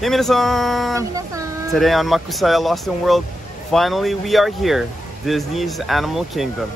Hey Minasan! Hey Today on Makusaya Lost in World, finally we are here, Disney's Animal Kingdom.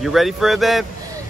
You ready for it, babe?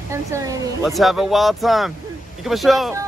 I'm so ready. Let's have a wild time. Ikimashou!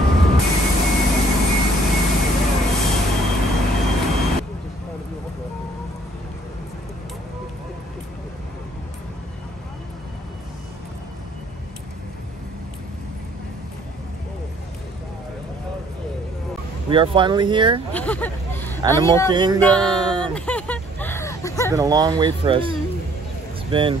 are finally here. Animal Animal Kingdom. Kingdom. It's been a long wait for us. It's been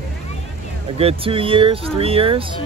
a good two years, three years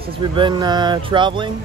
since we've been uh, traveling,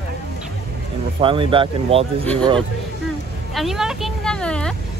and we're finally back in Walt Disney World. アニマルキングダム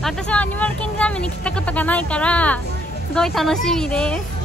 私はアニマルキングダムに来たことがないからすごい楽しみです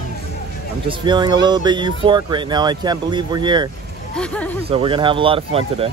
I'm just feeling a little bit euphoric right now. I can't believe we're here. so we're gonna have a lot of fun today.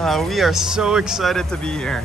Uh, we are so excited to be here.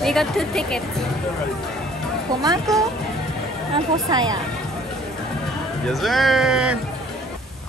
We got two tickets for Marco and for Saya Yes, sir.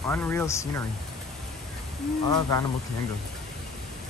Unreal scenery of Animal Kingdom.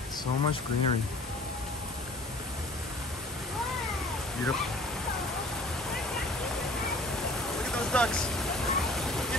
So much greenery. Beautiful. Look at those ducks.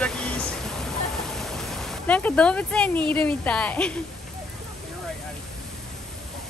Duckies. なんか動物園にいるみたい I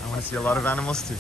want to see a lot of animals too.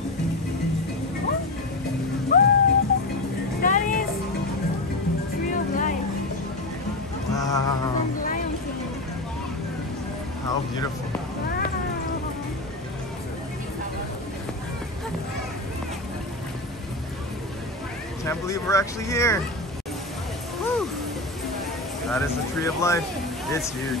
It's huge.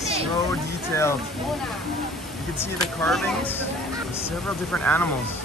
So detailed. You can see the carvings of several different animals.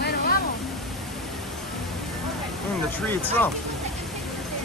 And the tree itself.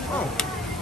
Oh,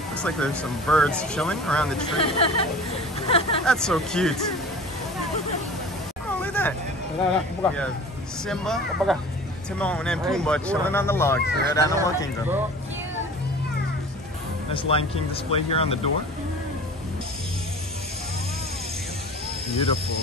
looks like there's some birds chilling around the tree. That's so cute. Oh, look at that. Have Simba, Timon, and Pumbaa chilling on the log here at Animal Kingdom. Nice Lion King display here on the door. Beautiful.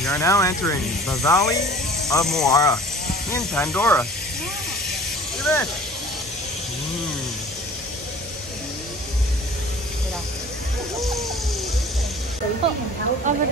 We are now entering the Valley of Mo'ara in Pandora. Look at that. Mm. Oh, there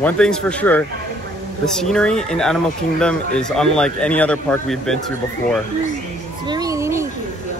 One thing's for sure, the scenery in Animal Kingdom is unlike any other park we've been to before.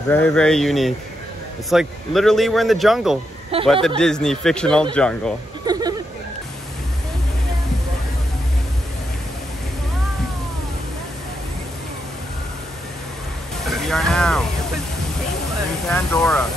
It's very Very, very unique. It's like literally we're in the jungle, but the Disney fictional jungle. We are now in Pandora.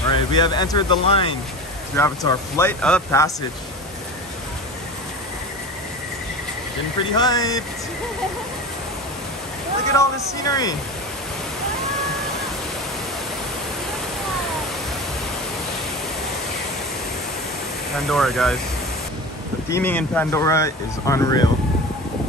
All right, we have entered the line to Avatar Flight of Passage. Getting pretty hyped. Look at all the scenery. Pandora, guys. The theming in Pandora is unreal.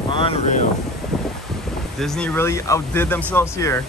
Unreal. Disney really outdid themselves here.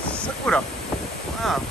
Sakura. Wow.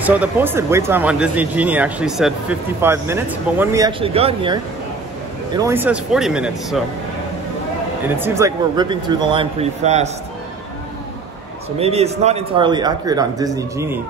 So the posted wait time on Disney Genie actually said 55 minutes, but when we actually got here, it only says 40 minutes, so. And it seems like we're ripping through the line pretty fast. So maybe it's not entirely accurate on Disney Genie.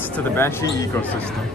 Threats to the Banshee ecosystem.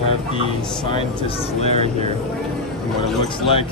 Have the scientist's lair here, and what it looks like.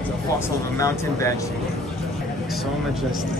It's a fossil of a mountain banshee. So majestic.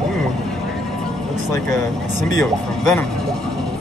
Ooh. Looks like a, a symbiote from Venom.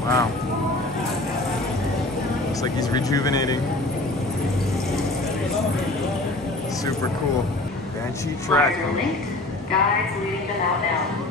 Wow. Looks like he's rejuvenating. Super cool. Banshee track. Link. Guides leading them out now.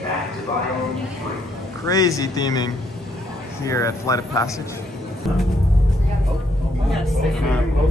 Back to biology three. Crazy theming here at Flight of Passage. Um,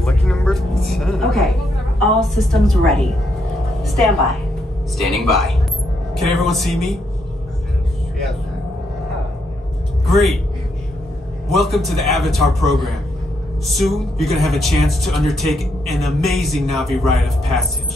lucky number 10. Okay, all systems ready. Stand by. Standing by. Can everyone see me? Yes. Great. Welcome to the Avatar program. Soon, you're going to have a chance to undertake an amazing Navi rite of passage.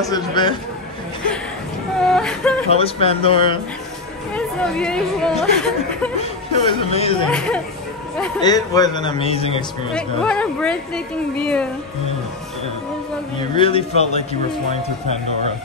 Passage, babe. How was Pandora? It's so beautiful It was amazing. It was an amazing experience, like, guys. what a breathtaking view Yeah, yeah. You really felt like you were flying through Pandora.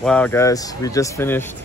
wow, guys, we just finished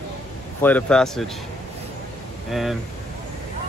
Flight of Passage, and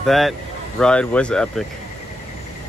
that ride was epic.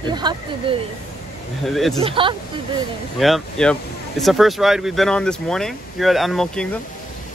you have to do this It's you have to do this yep, yep. It's the first ride we've been on this morning here at Animal Kingdom,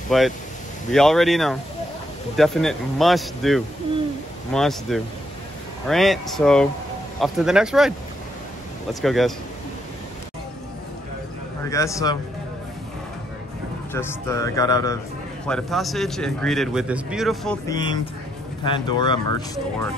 but we already know definite must do, must do. All right, so off to the next ride. Let's go, guys. All right, guys. So just uh, got out of Flight of Passage and greeted with this beautiful themed Pandora merch store.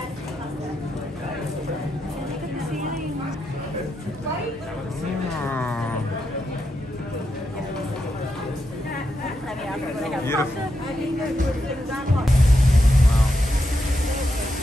Beautiful. Wow.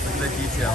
Look at the detail.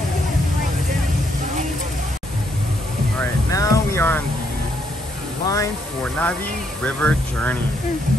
Alright, now we are on the line for Navi River Journey.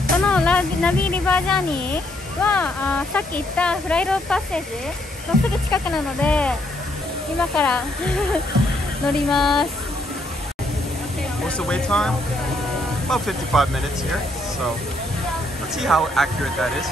そのラナビリバージャーニーはあーさっき言ったフライローパッセージのすぐ近くなので今から乗ります What's the wait time? About 55 minutes here. So let's see how accurate that is.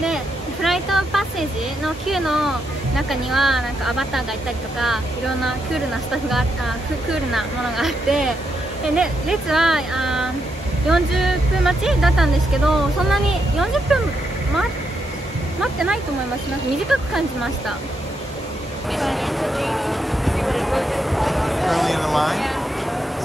でフライトパッセージの Q の中にはなんかアバターがいたりとかいろんなクールなスタッフがああククールなものがあってでで列はあー40分待ちだったんですけどそんなに40分待待ってないと思いますなんか短く感じました Currently in the line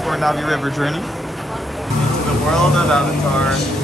for Navi River Journey to the world of Avatar.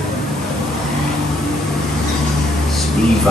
Levi.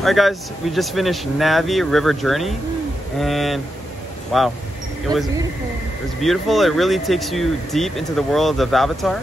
All right guys, we just finished Navi River Journey and wow, it was it was beautiful. It really takes you deep into the world of Avatar,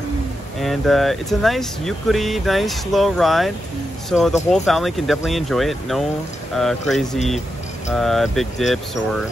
and uh, it's a nice yukuri, nice slow ride, so the whole family can definitely enjoy it. No uh, crazy uh, big dips or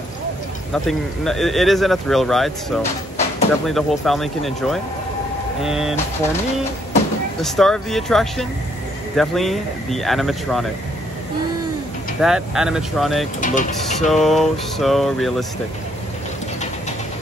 nothing. no- It, it isn't a thrill ride, so definitely the whole family can enjoy. And for me, the star of the attraction, definitely the animatronic. That animatronic looks so, so realistic.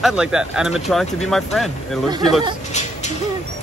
I'd like that animatronic to be my friend. It looks, he looks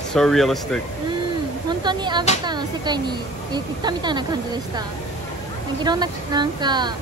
so realistic. うん本当にアバターの世界に行ったみたいな感じでしたなんかいろんななんか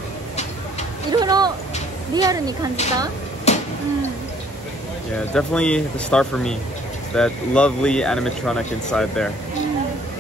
いろいろリアルに感じたうん Yeah, definitely the star for me. That lovely animatronic inside there.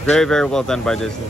Very, very well done by Disney.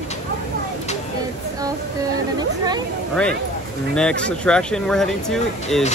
It's off to the next ride All right, next attraction we're heading to is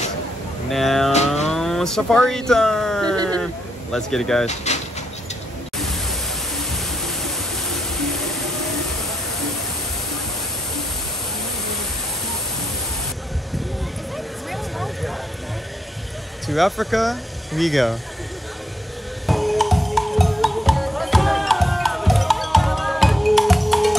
now Safari time. Let's get it, guys. To Africa, we go.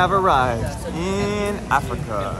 Have arrived in Africa.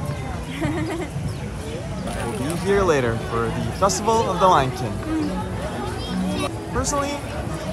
we'll be here later for the Festival of the Lion King. Personally,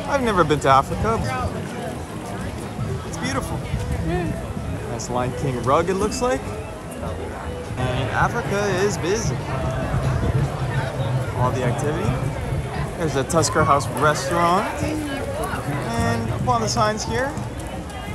I've never been to Africa. It's beautiful. Nice Lion King rug, it looks like. And Africa is busy. All the activity. There's a Tusker House restaurant. And up on the signs here,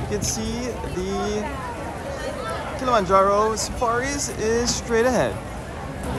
you can see the Kilimanjaro Safaris is straight ahead.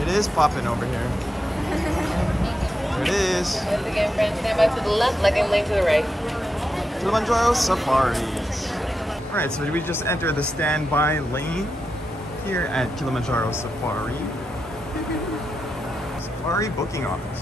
It is popping over here. There it is. Once again, friends, stand by to the left, leg and lane to the right. Kilimanjaro Safaris. Alright, so we just entered the standby lane here at Kilimanjaro Safari. Safari booking office.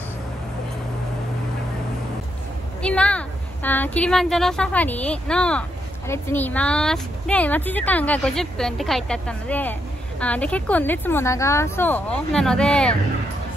今あーキリマンジャロサファリの 列にいますで待ち時間が50分って書いてあったのであーで結構列も長そうなので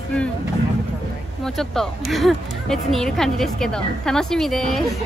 うんもうちょっと列にいる感じですけど楽しみです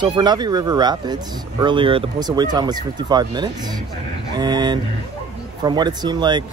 So for Navi River Rapids, earlier the posted wait time was 55 minutes, and from what it seemed like,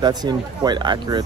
that seemed quite accurate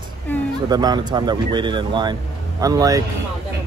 for the amount of time that we waited in line. Unlike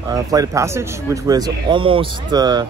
uh, Flight of Passage, which was almost uh,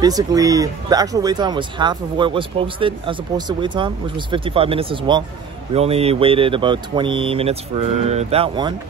basically the actual wait time was half of what was posted as the posted wait time, which was 55 minutes as well. We only waited about 20 minutes for that one,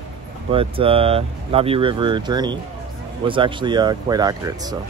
but uh, Navi River Journey was actually uh, quite accurate. So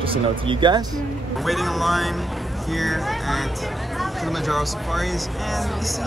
just a note to you guys. We're waiting in line here at Kilimanjaro Safaris, and we see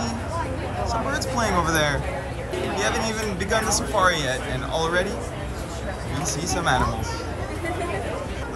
some birds playing over there. We haven't even begun the safari yet, and already we see some animals.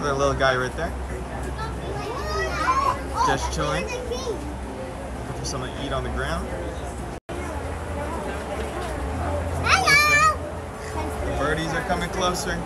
Another little guy right there. Just chilling. Looking for something to eat on the ground. The birdies are coming closer.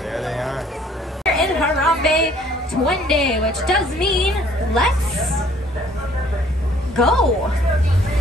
There they are. We're in Harambe Twende, which does mean let's go.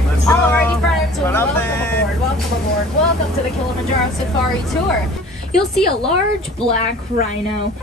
Let's go. Alrighty, friends, welcome aboard, welcome aboard, welcome to the Kilimanjaro Safari Tour. You'll see a large black rhino.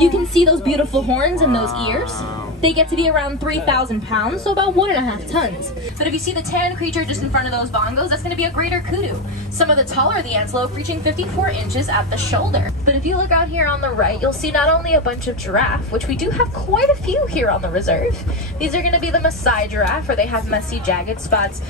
You can see those beautiful horns and those ears. They get to be around 3,000 pounds, so about one and a half tons. But if you see the tan creature just in front of those bongos, that's going to be a greater kudu. Some of the taller the antelope, reaching 54 inches at the shoulder. But if you look out here on the right, you'll see not only a bunch of giraffe, which we do have quite a few here on the reserve. These are going to be the Maasai giraffe, where they have messy, jagged spots.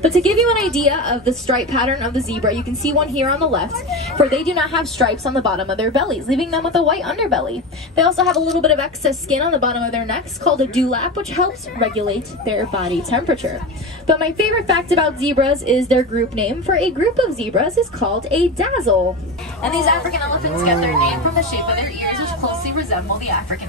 But to give you an idea of the stripe pattern of the zebra, you can see one here on the left, for they do not have stripes on the bottom of their bellies, leaving them with a white underbelly. They also have a little bit of excess skin on the bottom of their necks called a dewlap, which helps regulate their body temperature. But my favorite fact about zebras is their group name, for a group of zebras is called a dazzle. And these African elephants get their name from the shape of their ears, which closely resemble the African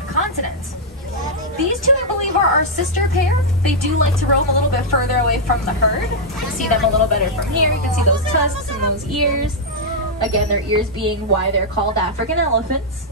continent. These two, I believe, are our sister pair. They do like to roam a little bit further away from the herd. You can see them a little better from here. You can see those tusks and those ears. Again, their ears being why they're called African elephants.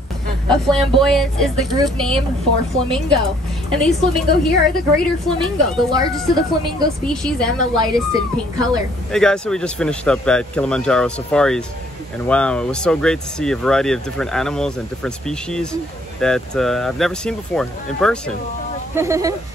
A flamboyant is the group name for flamingo. And these flamingo here are the greater flamingo, the largest of the flamingo species and the lightest in pink color. Hey guys, so we just finished up at Kilimanjaro Safaris. And wow, it was so great to see a variety of different animals and different species that uh, I've never seen before in person.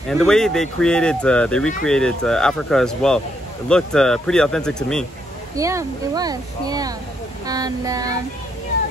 and the way they created, uh, they recreated uh, Africa as well, it looked uh, pretty authentic to me. Yeah, it was. Yeah. And, uh,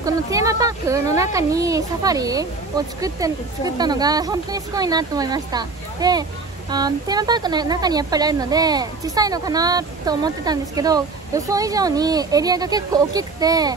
このテーマパークの中にサファリを作って作ったのが本当にすごいなと思いましたであーテーマパークの中にやっぱりあるので小さいのかなと思ってたんですけど予想以上にエリアが結構大きくて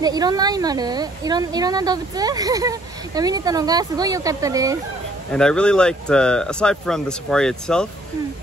でいろんなアニマルいろんいろんな動物が見れたのがすごい良かったです And I really liked, uh, aside from the safari itself,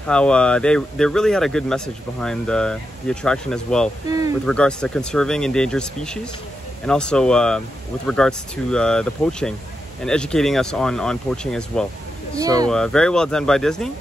how uh, they they really had a good message behind uh, the attraction as well, with regards to conserving endangered species, and also uh, with regards to uh, the poaching and educating us on on poaching as well. So Yeah. uh, very well done by Disney.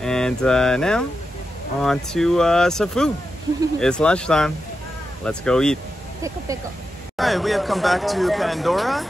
And uh, now on to uh, some food. it's lunchtime. Let's go eat. Pickle, pickle. Alright, we have come back to Pandora.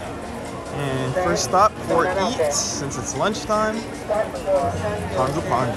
And first stop for Eat, since it's lunchtime. Pongu pongu.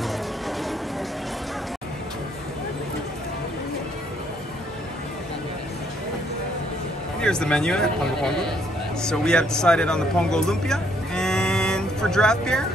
Here's the menu at Pongu Pongu. So we have decided on the Pongu Lumpia. And for draft beer,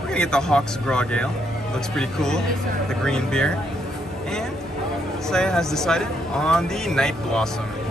we're gonna get the Hawks Grog Ale. Looks pretty cool, the green beer. And Saya has decided on the Night Blossom.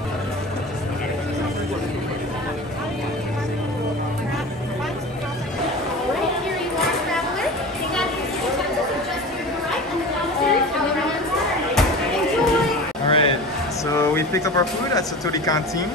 picked up our food at Satu'li Canteen.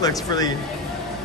Looks pretty,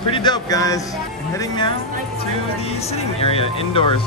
pretty dope, guys. I'm heading now to the sitting area indoors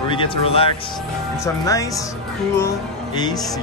where we get to relax in some nice, cool AC.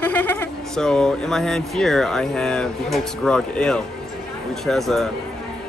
so in my hand here, I have the Hoaxgrog Ale, which has a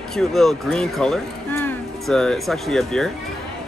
cute little green color. It's a, it's actually a beer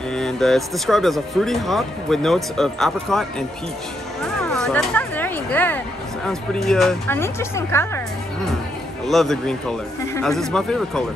and uh, it's described as a fruity hop with notes of apricot and peach. Oh, that sounds very good Sounds pretty. Uh, an interesting color I love the green color, as is my favorite color.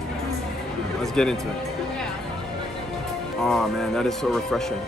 Let's get into it. Oh man, that is so refreshing.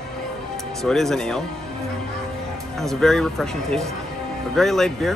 So it is an ale. It has a very refreshing taste, a very light beer,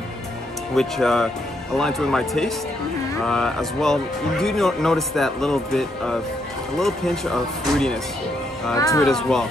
which uh, aligns with my taste. Uh, as well, you do no- notice that little bit of, a little pinch of fruitiness uh, to it as well.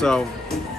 So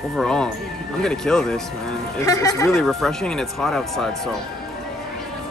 overall, I'm gonna kill this, man. It's, it's really refreshing and it's hot outside, so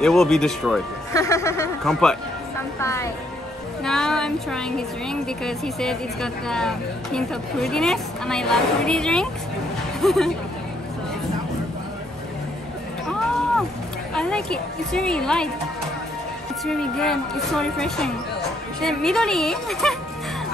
it will be destroyed. Kampai. Sampai. Now I'm trying his drink because he said it's got a hint of fruitiness and I love fruity drinks. oh, I like it. It's really light. It's really good. It's so refreshing. で、緑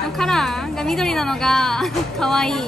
のカラーが緑なのが可愛い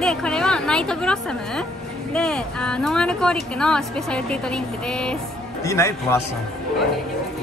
で、これはナイトブロッサムであノンアルコーリックのスペシャルティードリンクです。 The night blossom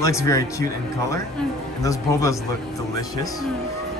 looks very cute in color, and those bobas look delicious.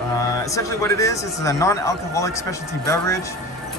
Uh, essentially, what it is, it's a non-alcoholic specialty beverage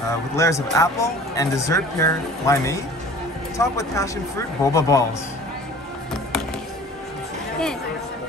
uh, with layers of apple and dessert pear limeade, topped with passion fruit boba balls. で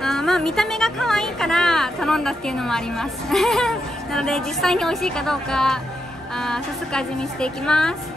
あまあ見た目が可愛いから頼んだっていうのもあります。なので実際に美味しいかどうかあ早速味見していきます。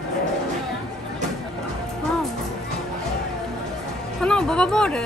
このボバボール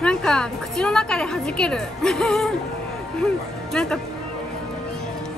なんか口の中で弾ける。なんか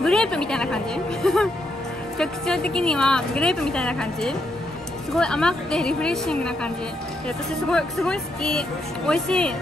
グレープみたいな感じ。特徴的にはグレープみたいな感じ。すごい甘くてリフレッシングな感じ。で私すごいすごい好き。美味しい。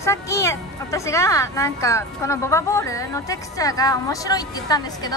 さっき私がなんかこのボバボールのテクスチャーが面白いって言ったんですけど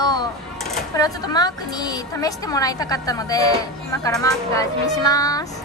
これをちょっとマークに試してもらいたかったので今からマークが味見します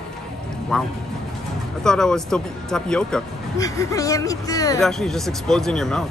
Wow. I thought it was tapioca. yeah me It too actually just explodes in your mouth.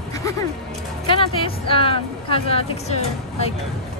kind of taste uh, has a texture like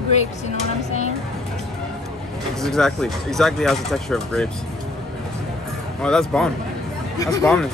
grapes you know what I'm saying It's exactly, exactly has the texture of grapes. Oh, that's bomb. That's bombness.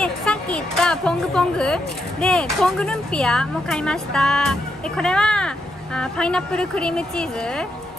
でさっき言ったポングポング。でポングルンピアも買いました。でこれはあパイナップルクリームチーズ。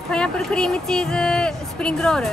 パイナップルクリームチーズスプリングロール。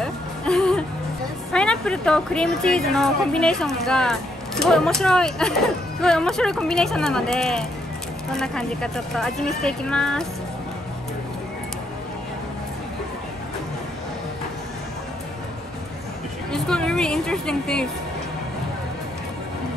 パイナップルとクリームチーズのコンビネーションがすごい面白い。すごい面白いコンビネーションなのでどんな感じかちょっと味見していきます。It's got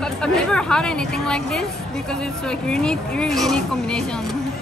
But I've never had anything like this because it's like unique, really unique combination.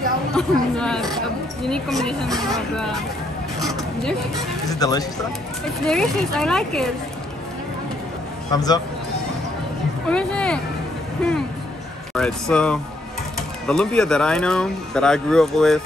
the, unique combination of uh, the dish. Is it delicious though? It's delicious. I like it. Thumbs up. Hmm. All right, so the lumpia that I know, that I grew up with,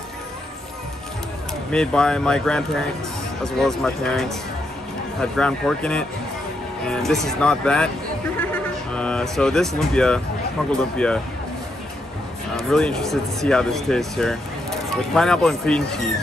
made by my grandparents as well as my parents, had ground pork in it, and this is not that. Uh, so this lumpia, Pongu lumpia, I'm really interested to see how this tastes here with pineapple and cream cheese.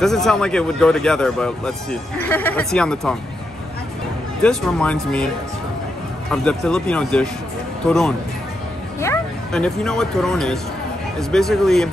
Doesn't sound like it would go together, but let's see. let's see on the tongue. This reminds me of the Filipino dish turon. Yeah? And if you know what turon is, it's basically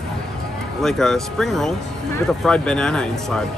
like a spring roll with a fried banana inside.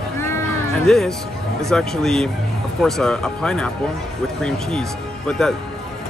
And this is actually, of course, a, a pineapple with cream cheese, but that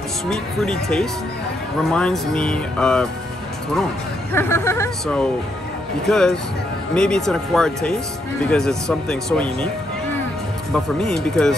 sweet, fruity taste reminds me of turon. so, because maybe it's an acquired taste because it's something so unique, mm. but for me, because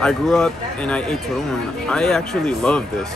I grew up and I ate turon, I actually love this.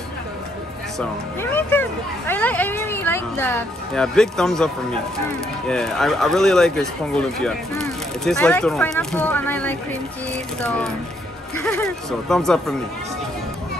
So. I like. I really like uh, the. Yeah, big thumbs up from me. Mm. Yeah, I, I really like this Pongu Lumpia. Mm. It tastes I like like turon. pineapple and I like cream cheese. So. So thumbs up from me.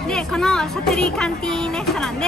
でこのサテリーカンティーンレストランで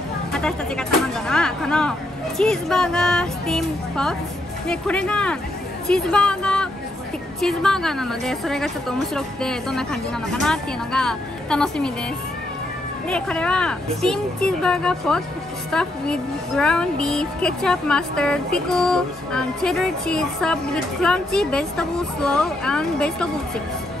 私たちが頼んだのはこのチーズバーガースティームポッツ。でこれがチーズバーガーチーズバーガーなのでそれがちょっと面白くてどんな感じなのかなっていうのが楽しみです。でこれはスティームチーズバーガーポッツ stuffed with ground beef ketchup mustard pickle and cheddar cheese served with crunchy vegetable slaw and vegetable chips.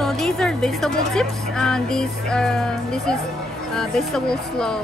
So these are vegetable chips and this uh, this is uh, vegetable slaw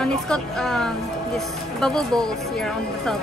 and it's got um, this bubble balls here on the top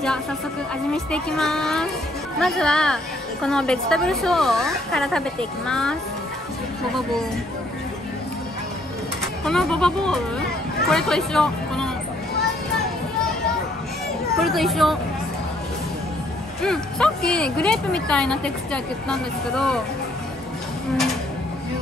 じゃあ早速味見していきますまずはこのベジタブルショーから食べていきますボバボーこのボバボールこれと一緒このこれと一緒うん、さっきグレープみたいなテクスチャーって言ったんですけど、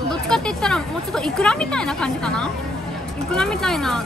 うん、どっちかって言ったらもうちょっとイクラみたいな感じかな？イクラみたいな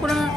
これも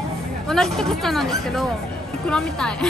同じテクスチャーなんですけどイクラみたい。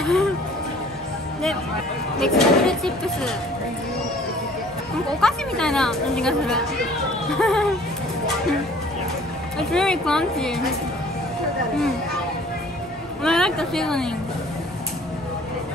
でベジタブルチップス。なんかお菓子みたいな味がする。It's very crunchy うん。I like the seasoning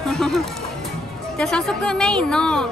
じゃあ早速メインの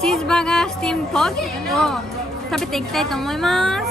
チーズバーガースティームポットを食べていきたいと思います。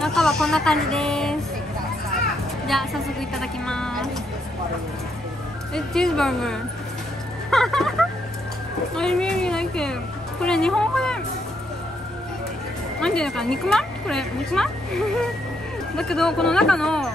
中はこんな感じです。じゃあ早速いただきます。えチーズバーガー。I really like it これ日本語で。なんていうのか肉まん？これ肉まん？だけどこの中の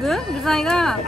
具？具材が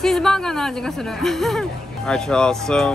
チーズバーガーの味がする Alright, y'all. So,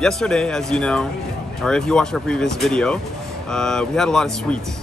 yesterday, as you know, or if you watched our previous video, uh, we had a lot of sweets.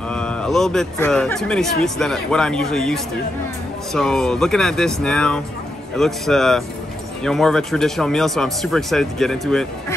Uh, a little bit uh, too many sweets than what I'm usually used to. So, looking at this now, it looks, uh, you know, more of a traditional meal. So I'm super excited to get into it.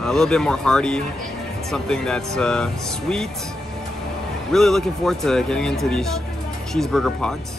a little bit more hearty, something that's uh, sweet. Really looking forward to getting into these cheeseburger pots.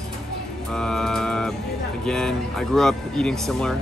Uh, again, I grew up eating similar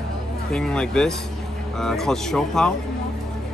thing like this uh, called siopao.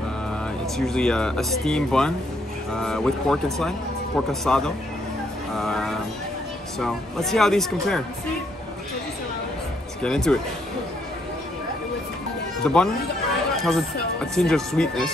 Uh, it's usually a, a steamed bun uh, with pork inside, pork asado. Um, so let's see how these compare. Let's get into it. The bun has a, a tinge of sweetness,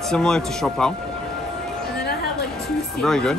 similar to Chopin. And then I have like two Very good.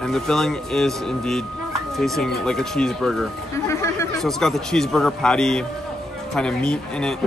And the filling is indeed tasting like a cheeseburger. so it's got the cheeseburger patty kind of meat in it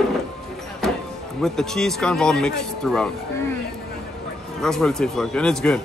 with the cheese kind of all mixed throughout. That's what it tastes like, and it's good.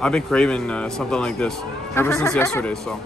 I've been craving uh, something like this ever since yesterday, so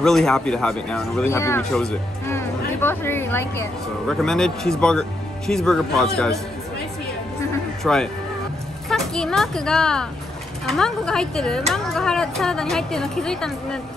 really happy to have it now, and really happy Yeah. we chose it. Mm, we both really like it. So recommended cheeseburger cheeseburger pods, guys. Try it. あマンゴーが入ってる？マンゴーがラサラダに入ってるの気づいた気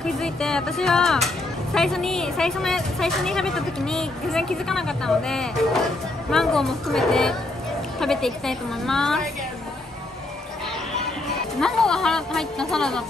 づいて私は最初に最初の最初に喋った時に全然気づかなかったのでマンゴーも含めて食べていきたいと思いますマンゴーが入ったサラダって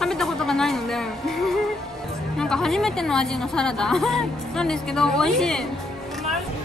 食べたことがないので なんか初めての味のサラダ なんですけど美味しい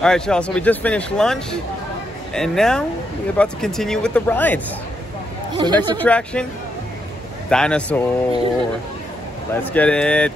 All right, y'all. So we just finished lunch, and now we're about to continue with the rides. So next attraction, dinosaur. Let's get it.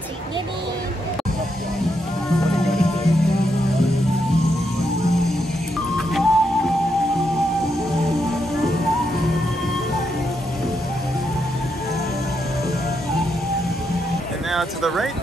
And now to the right,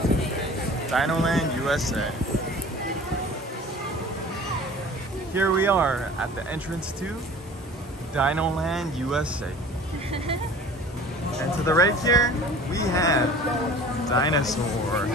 Dinoland USA. Here we are at the entrance to Dinoland USA. and to the right here, we have Dinosaur.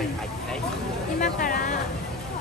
今から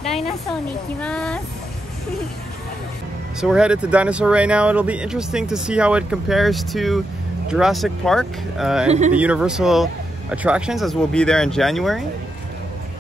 ダイナソーに行きます So we're headed to Dinosaur right now. It'll be interesting to see how it compares to Jurassic Park uh, and the Universal attractions as we'll be there in January.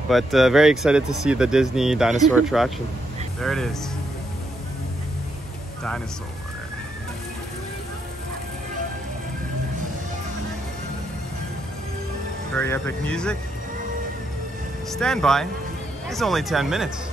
But uh, very excited to see the Disney dinosaur attraction. There it is. Dinosaur. Very epic music. Standby is only 10 minutes.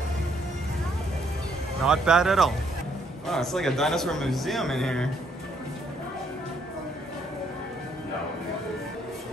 Not bad at all. Wow, it's like a dinosaur museum in here.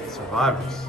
Survivors.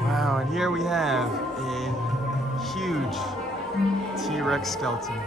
Wow, and here we have a huge T-Rex skeleton.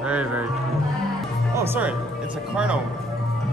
Very, very cool. Oh, sorry, it's a Carno,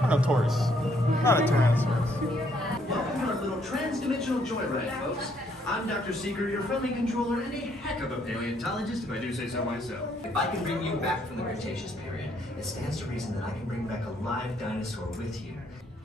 Carnotaurus, not a Tyrannosaurus. Welcome to our little trans-dimensional joyride, folks. I'm Dr. Seeker, your friendly controller, and a heck of a paleontologist, if I do say so myself. If I can bring you back from the Cretaceous period, it stands to reason that I can bring back a live dinosaur with you.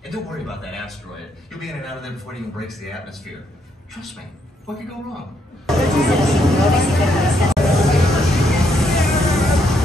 And don't worry about that asteroid. You'll be in and out of there before it even breaks the atmosphere. Trust me, what could go wrong?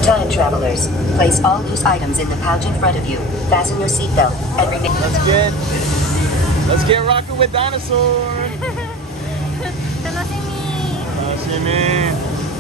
Time travelers, place all loose items in the pouch in front of you. Fasten your seatbelt and remain. Let's get, let's get rocking with Dinosaur.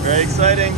Very exciting.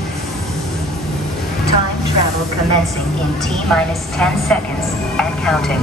Time travel commencing in T minus 10 seconds and counting.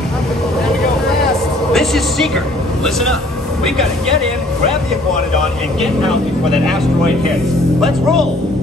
This is Seeker. Listen up. We've got to get in, grab the Iguanodon, and get out before that asteroid hits. Let's roll!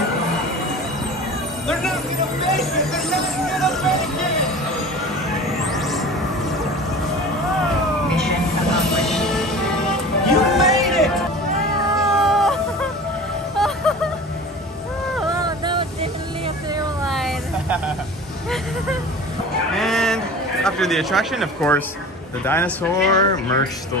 After the attraction, of course, the dinosaur merch store.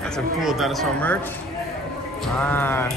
That's some cool dinosaur merch. Ah,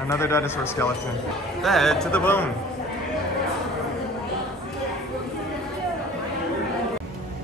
another dinosaur skeleton. The head to the bone.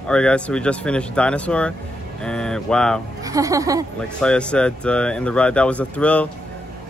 All right, guys, so we just finished dinosaur, and wow, like Saya said uh, in the ride, that was a thrill.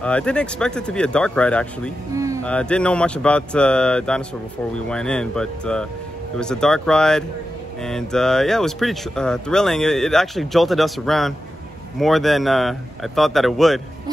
Uh, I didn't expect it to be a dark ride, actually. Mm, Uh, didn't know much about uh, dinosaur before we went in, but uh, it was a dark ride, and uh, yeah, it was pretty tr- uh, thrilling. It, it actually jolted us around more than uh, I thought that it would.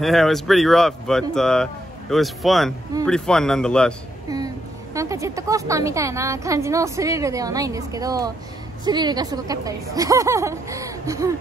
yeah, it was pretty rough, but uh, it was fun. Pretty fun nonetheless. うん、なんかジェットコースターみたいな感じのスリルではないんですけどスリルがすごかったです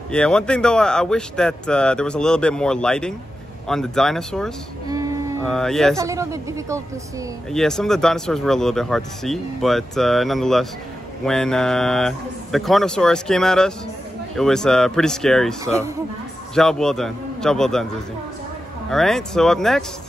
Yeah, one thing though, I, I wish that uh, there was a little bit more lighting on the dinosaurs. うん Uh, yes. Just a little bit difficult to see Yeah, some of the dinosaurs were a little bit hard to see, but uh, nonetheless, when uh, the Carnotaurus came at us, it was uh, pretty scary. So, job well done. Job well done, Disney. All right, so up next,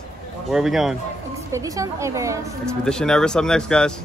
where are we going? Expedition Everest Expedition Everest up next, guys.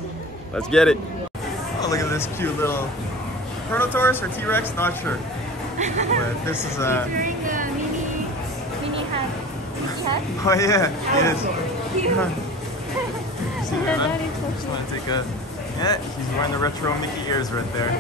Let's get it. Oh, look at this cute little Prototaurus or T-Rex, not sure. But this is a. hat Oh yeah, it is. See that? that is Just want to take a. Yeah, he's wearing the retro Mickey ears right there.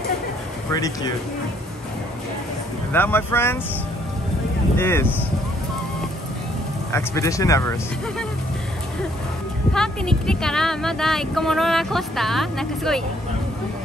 Pretty cute. And that, my friends, is Expedition Everest. パークに来てからまだ一個もローラーコースターなんかすごい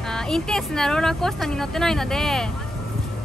あインテンスなローラーコースターに乗ってないので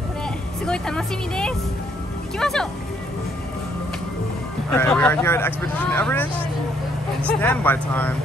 これすごい楽しみです行きましょう Alright, we are here at Expedition Everest. And standby time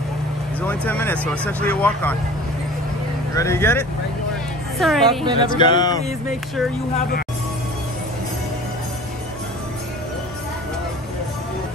is only 10 minutes, so essentially a walk on. You ready to get it? Sorry Let's go. Please make sure you have a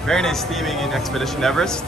Very nice theming in Expedition Everest.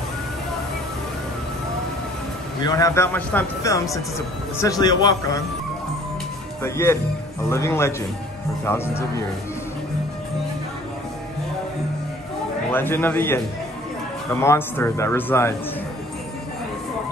We don't have that much time to film since it's a, essentially a walk-on. The Yeti, a living legend for thousands of years. Legend of the the monster that resides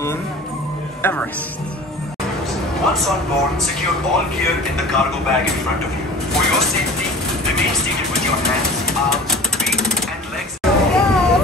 in Everest. Once on board, secure all gear in the cargo bag in front of you. For your safety, remain seated with your hands, arms, feet, and legs.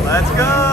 Let's go!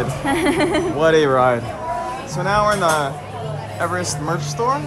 Ride. what a ride. So now we're in the Everest merch store.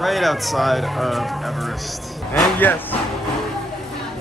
Right outside of Everest. And yes,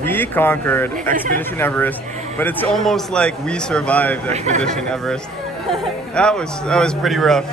we conquered Expedition Everest, but it's almost like we survived Expedition Everest. That was that was pretty rough.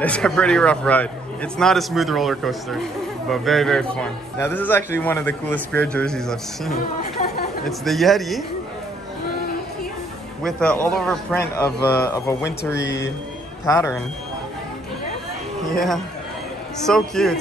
It's a pretty rough ride. It's not a smooth roller coaster, but very, very fun. Now this is actually one of the coolest spirit jerseys I've seen. It's the Yeti with an all over print of a, of a wintry pattern. Yeah, so cute.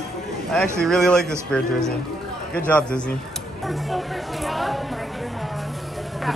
I actually really like this spirit jersey. Good job, Disney. Pretty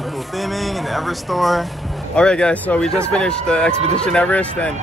cool theming in the Everest store. All right, guys, so we just finished the Expedition Everest, and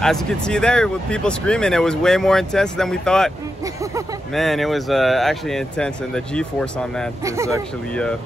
as you can see there, with people screaming, it was way more intense than we thought. Man, it was uh, actually intense, and the G-force on that is actually uh,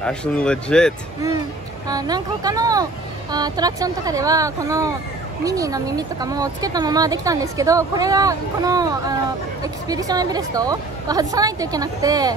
actually legit. うんあなんか他のあアトラクションとかではこのミニーの耳とかもつけたままできたんですけどこれがこのあのエクスペディションエベレストは外さないといけなくて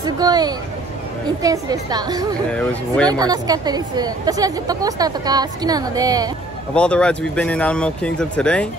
すごいインテンスでした。すごい楽しかったです。私はジェットコースターとか好きなので、Of all the rides we've been in Animal Kingdom today,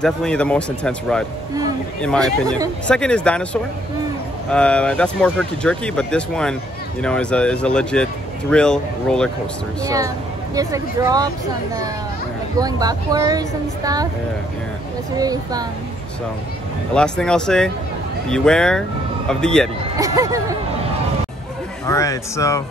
definitely the most intense ride, うん、in my opinion. Second is Dinosaur. うん、Uh, that's more herky jerky, but this one, you know, is a, is a legit thrill roller coaster. So, yeah, there's like drops and uh, like going backwards and stuff. yeah, yeah. It was really fun. So, the last thing I'll say beware of the Yeti. all right, so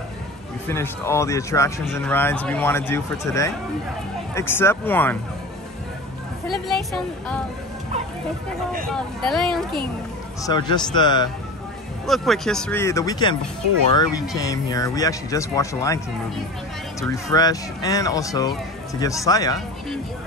we finished all the attractions and rides we want to do for today, except one. Celebration of Festival of the Lion King. So just a little quick history. The weekend before we came here, we actually just watched the Lion King movie to refresh and also to give Saya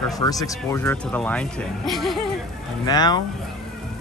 her first exposure to the Lion King. and now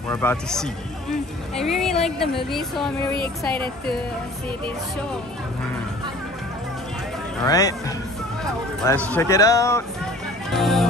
we're about to see. Mm, I really like the movie, so I'm really excited to see this show. Mm-hmm. All right, let's check it out.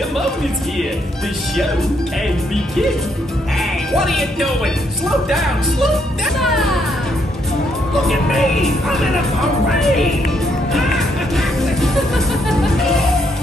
Old buddy Timon is here. The show can begin. Hey, what are you doing? Slow down, slow down! Look at me, I'm in a parade!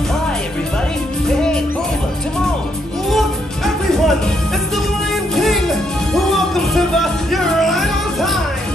Hi, everybody. Hey, Pumbaa, Timon. Look, everyone! It's the Lion King! Welcome to the You're Right on Time!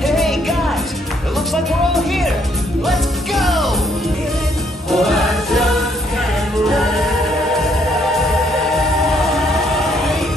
Hey, guys. It looks like we're all here. Let's go!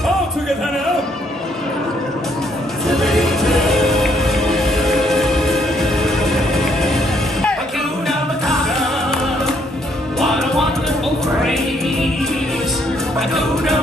All together now! Hakuna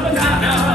Matata,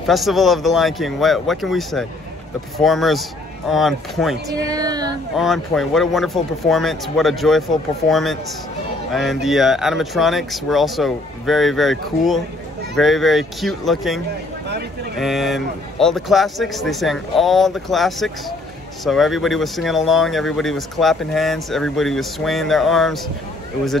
Festival of the Lion King. What, what can we say? The performers on point. Yeah. On point. What a wonderful performance. What a joyful performance. And the uh, animatronics were also very, very cool. Very, very cute looking. And all the classics, they sang all the classics. So everybody was singing along, everybody was clapping hands, everybody was swaying their arms. It was a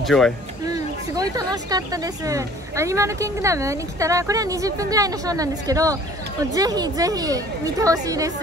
joy. い楽しかったです。アニマルキングダムに来たら、これは20分ぐらいのショーなんですけど、ぜひぜひ見てほしいです。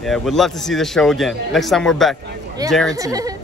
Yeah, would love to see this show again. Next time we're back. Yeah. Guaranteed.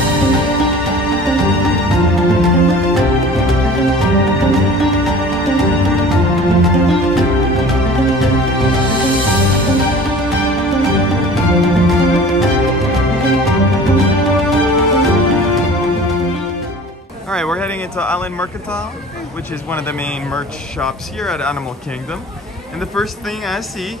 Island Mercantile, which is one of the main merch shops here at Animal Kingdom. And the first thing I see,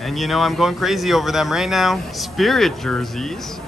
and you know I'm going crazy over them right now, Spirit jerseys.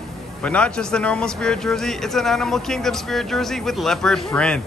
But not just the normal Spirit jersey, it's an Animal Kingdom Spirit jersey with leopard print.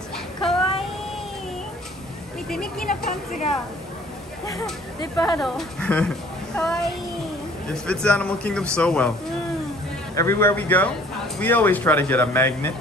it fits Animal Kingdom so well. Mm. Everywhere we go, we always try to get a magnet.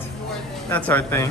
That's our thing.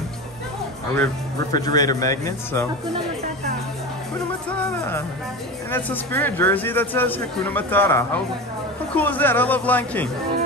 A re- refrigerator magnet, so. hakuna matata. Hakuna Matata. And it's a spirit jersey that says Hakuna Matata. How, how cool is that? I love Lion King. Oh,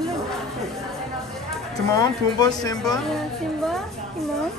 Look. Timon, Pumbaa, Simba. Yeah, Simba, Timon,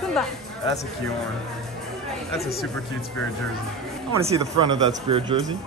Pumbaa. That's a cute one. That's a super cute spirit jersey. I want to see the front of that spirit jersey.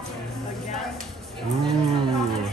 Ooh.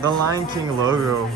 The Lion King logo.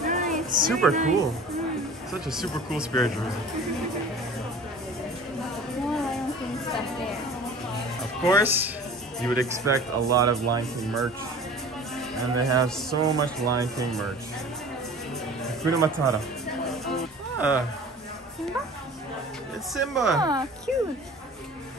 Nice. Super cool. Such a super cool spirit jersey. More Lion King stuff there. Of course, you would expect a lot of Lion King merch. And they have so much Lion King merch. Hakuna Matata. Ah, Simba? it's Simba. Ah, cute.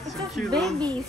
It's just cute little- babies.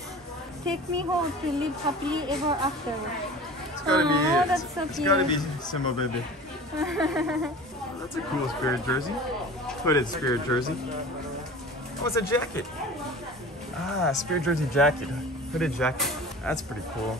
Take me home to live happily ever after. It's gotta Aw, be. that's It's, so it's gotta be. Simba, baby. That's a cool Spirit jersey. hooded Spirit jersey. Oh, it's a jacket. Ah, Spirit jersey jacket. Hooded jacket. That's pretty cool.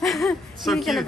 so cute.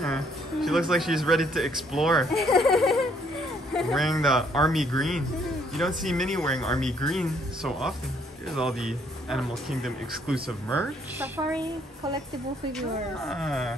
Yeah. She looks like she's ready to explore. wearing the army green. You don't see Minnie wearing army green so often. Here's all the Animal Kingdom exclusive merch. サファリコレクティブルフィギュア Ah,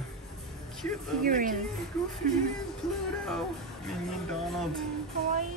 cute little Figurines. Mickey, Goofy, and Pluto, Minnie and Donald. かわいい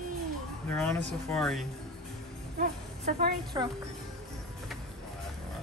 They're on a safari. あサファリトラック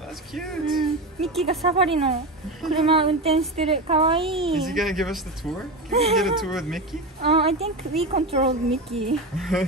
Oh, that's cute. うんミッキーがサファリの車運転してるかわいい Is he gonna give us the tour? Can we get a tour with Mickey? Uh, I think we controlled Mickey.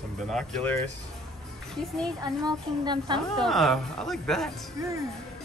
Some binoculars. Disney Animal Kingdom tank top. Ah, I like that.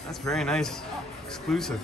That's very nice. Exclusive.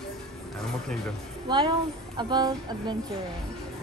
Animal Kingdom. Wild about adventure.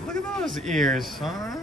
Look at those ears, huh?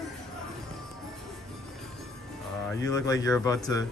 Uh, you look like you're about to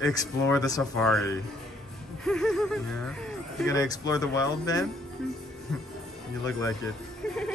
explore the safari. yeah? You gonna explore the wild, Ben? you look like it.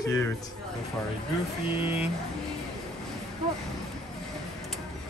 Cute. Safari Goofy.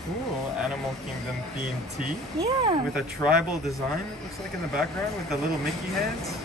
Cool. Animal Kingdom themed tee. Yeah. With a tribal design, it looks like in the background with the little Mickey heads.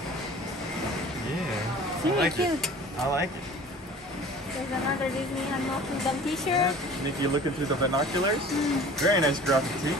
Yeah. I Really like it. cute. I like it. There's another Disney Animal Kingdom t-shirt. Mickey looking through the binoculars. Mm. Very nice graphic tee.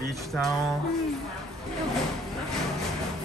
Beach towel.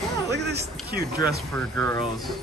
Oh, look at this cute dress for girls.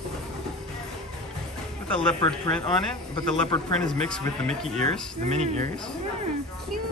With a leopard print on it, but the leopard print is mixed with the Mickey ears, the mini ears. Mm, cute.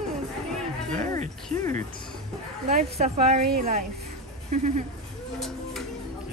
Very cute. Life Safari Life. Cute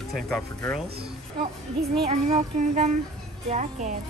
tank top for girls. oh, Disney Animal Kingdom jacket.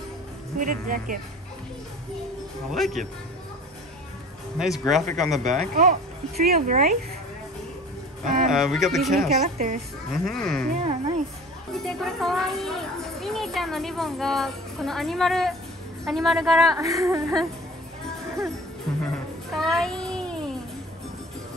Hooded jacket. I like it. Nice graphic on the back. Oh, Tree of Life. Ah, we got the Disney cast. characters. Mm-hmm. Yeah, nice. 見てこれかわいい。ミニーちゃんのリボンがこのアニマルアニマル柄。かわいい。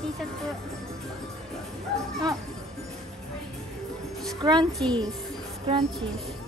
T シャツ。あ、スクランチーズ。スクランチーズ。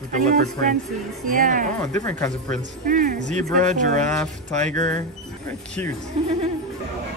With the leopard print. scrunchies, yeah. Oh, different kinds of prints. Mm, Zebra, giraffe, tiger. Very cute.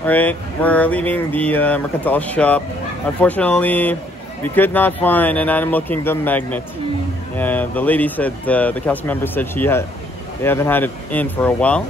All right, we're leaving the uh, mercantile shop. Unfortunately, we could not find an Animal Kingdom magnet. Yeah, the lady said uh, the cast member said she had they haven't had it in for a while.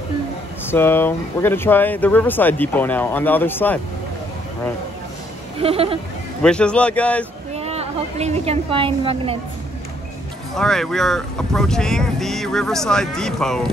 So we're gonna try the Riverside Depot now on the other side. All right. Wish us luck, guys. Yeah, hopefully we can find magnets. All right, we are approaching the Riverside Depot.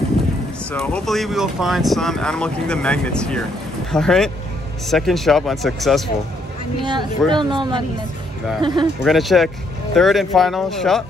So hopefully we will find some Animal Kingdom magnets here. All right, second shop unsuccessful. Yeah, We're- still no magnets. Nah. We're gonna check third and final shop,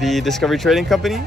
the Discovery Trading Company.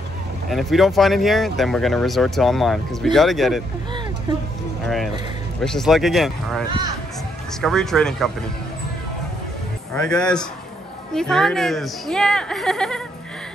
And if we don't find it here, then we're gonna resort to online because we gotta get it. All right, wish us luck again. All right, Discovery Trading Company. All right, guys, We found it it. is. Yeah.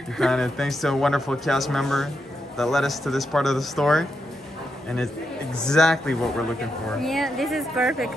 we found it thanks to a wonderful cast member that led us to this part of the store. And it's exactly what we're looking for. yeah, this is perfect.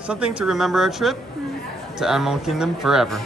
Something to remember our trip hmm. to Animal Kingdom forever.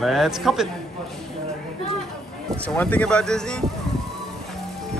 Let's cup it. So one thing about Disney,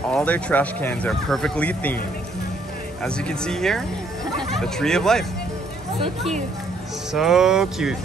all their trash cans are perfectly themed. As you can see here, the Tree of Life. So cute. So cute.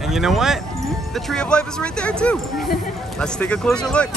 And you know what? Hmm? The Tree of Life is right there too. Let's take a closer look.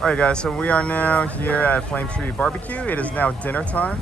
Alright guys, so we are now here at Flame Tree Barbecue. It is now dinner time.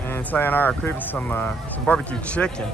And Ty and I are craving some uh, some barbecue chicken.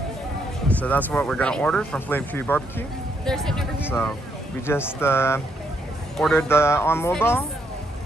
So that's what we're gonna order from Flame Tree Barbecue. They're sitting over here. So we just uh, ordered the on mobile,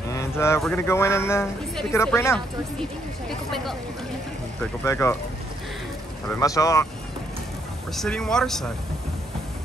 and uh, we're gonna go in and uh, pick it up right now. Pickle, pickle. pick up. Tabemashou. We're sitting waterside.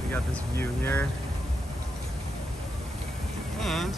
We got this view here, and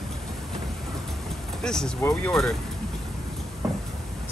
this is what we ordered.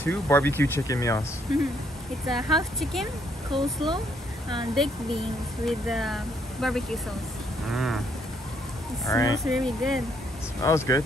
Two barbecue chicken meals. It's a half chicken, coleslaw, and baked beans with uh, barbecue sauce. Mm. It All smells right. really good. It smells good.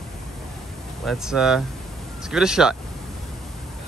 Let's uh, let's give it a shot.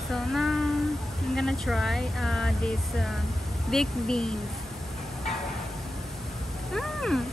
So now I'm gonna try uh, this uh, baked beans. Mmm.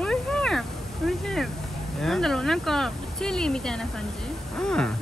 Right here. Right here. おいしい、なんだろうなんかチェリーみたいな感じうんうん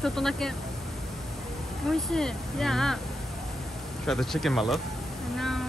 ちょっとだけおいしいじゃあ Try the chicken, my love. now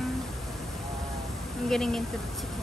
I'm getting into the chicken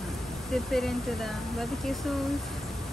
dip it into the barbecue sauce い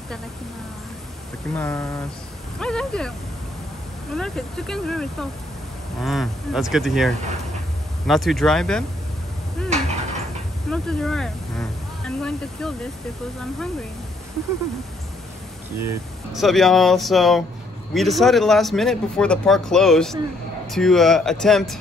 ただきますいただきます。 I like it I like it chicken's really soft Mm, that's good to hear. Not too dry, Ben? Mm, not too dry. Mm. I'm going to kill this because I'm hungry. Cute. What's up, y'all? So, we decided last minute before the park closed to uh, attempt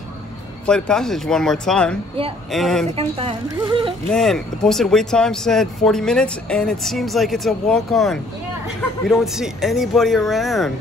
Flight of Passage one more time. Yeah, And- second time. Man, the posted wait time said 40 minutes, and it seems like it's a walk on. yeah. We don't see anybody around.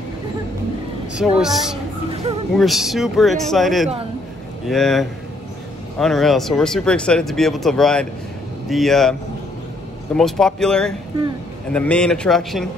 So, we're, s- we're super excited. Yeah, unreal. So we're super excited to be able to ride the uh, the most popular and the main attraction,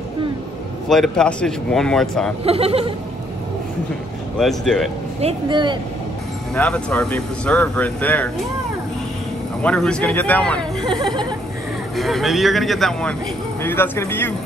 Flight of Passage, one more time. Let's do it. Let's do it. An avatar being preserved right there. Yeah. I wonder who's gonna get that one. Maybe you're gonna get that one. Maybe that's gonna be you.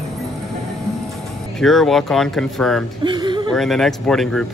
Pure walk on confirmed. We're in the next boarding group.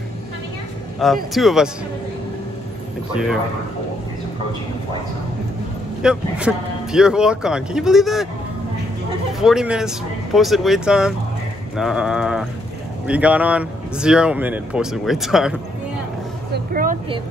Uh, two of us. Thank you. Yep. Pure walk on. Can you believe that? 40 minutes posted wait time. Nah. We got on zero minute posted wait time. Yeah. So pro tip.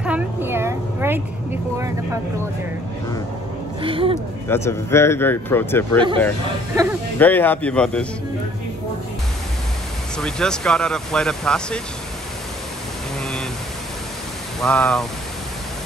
Come here right before the park closure. Mm. That's a very, very pro tip right there. very happy about this. So we just got out of Flight of Passage. And wow,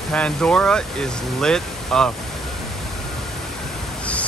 Pandora is lit up.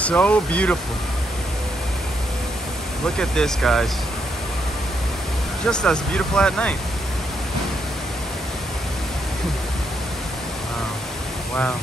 So beautiful. Look at this, guys. Just as beautiful at night. wow. Wow.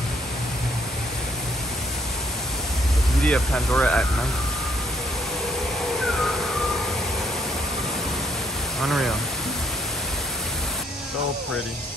The beauty of Pandora at night. Unreal. So pretty.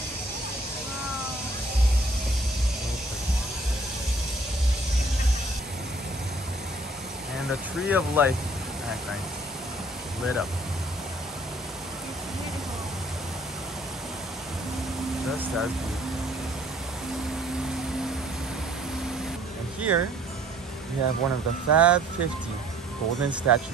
The tree of life. Lit up. Just as beautiful. And here we have one of the Fab 50 golden statues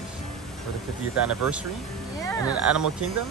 for the 50th anniversary. And in Animal Kingdom,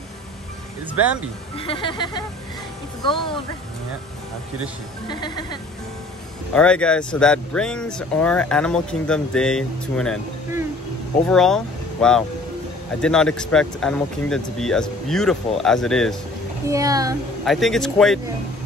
it's Bambi. it's gold. Yeah, how cute is she? All right, guys, so that brings our Animal Kingdom day to an end. Hmm. Overall, wow, I did not expect Animal Kingdom to be as beautiful as it is. Yeah. I think it's quite,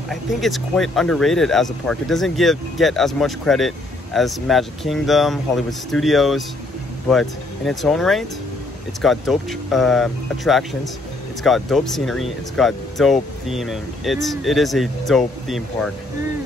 I think it's quite underrated as a park. It doesn't give get as much credit as Magic Kingdom, Hollywood Studios, but in its own right, it's got dope uh, attractions. It's got dope scenery. It's got dope theming. It's hmm. it is a dope theme park. Hmm.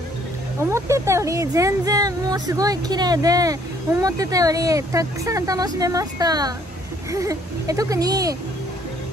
思ってたより全然もうすごい綺麗で思ってたよりたくさん楽しめました。え特に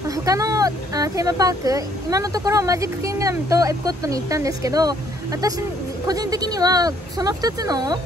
他のあテーマパーク今のところマジックキングダムとエプコットに行ったんですけど私個人的にはその2つの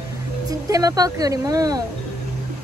テーマパークよりも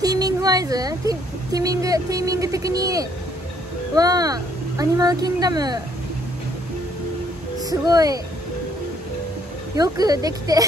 ティーミングワイズティティーミングティーミング的にはアニマルキングダムすごいよくできて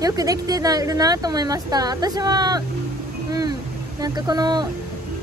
よくできてるなと思いました私はうんなんかこの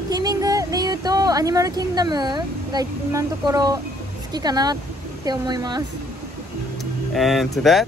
ティーミングで言うとアニマルキングダムが今のところ好きかなって思います And to that,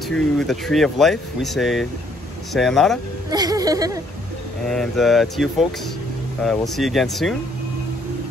to the tree of life, we say sayonara. and uh, to you folks, uh, we'll see you again soon.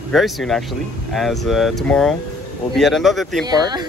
Very soon, actually, as uh, tomorrow we'll be at another theme park.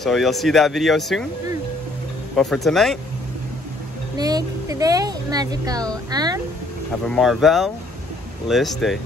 So you'll see that video soon. Hmm. But for tonight, Make today magical and have a marvelous day.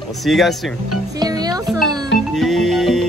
We'll see you guys soon. see you real soon Peace.